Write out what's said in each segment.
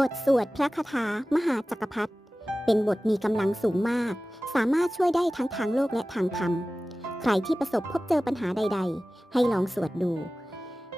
บทสวดพระคาถามหาจักรพรรดิเป็นบทมีกำลังสูงมาก สามารถช่วยได้ทั้งทางโลกและทางธรรม ใครที่ประสบพบเจอปัญหาใด ๆ ให้ลองสวดดู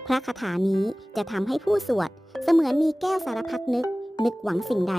พระคาถานี้จะทำให้ผู้สวด เสมือนมีแก้วสารพัดนึก นึกหวังสิ่งใด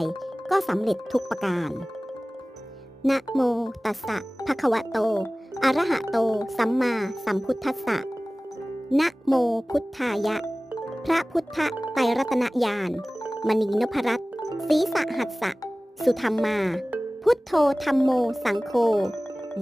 ก็สำเร็จทุกประการ นะโมตัสสะภะคะวะโต อะระหะโต สัมมาสัมพุทธัสสะ นะโมพุทธายะ พระพุทธไตรรัตนญาณ มณีนพรัตน์ศีสะหัสสะ สุธรรมมา พุทโธธรรมโม สังโฆ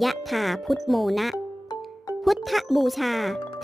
ยะถาพุทโมนะ พุทธบูชา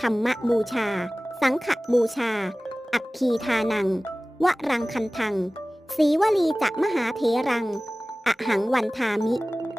ธรรมบูชา สังฆบูชา อัคคีทานัง วรังคันทัง สีวลีจะมหาเทรัง อหังวันทามิ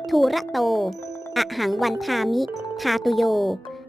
ทูระโต อหังวันทามิ ทาตุโย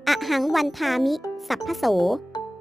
อหังวันทามิ สัพพโส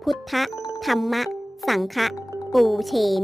พุทธธรรมะ สังฆะปูเช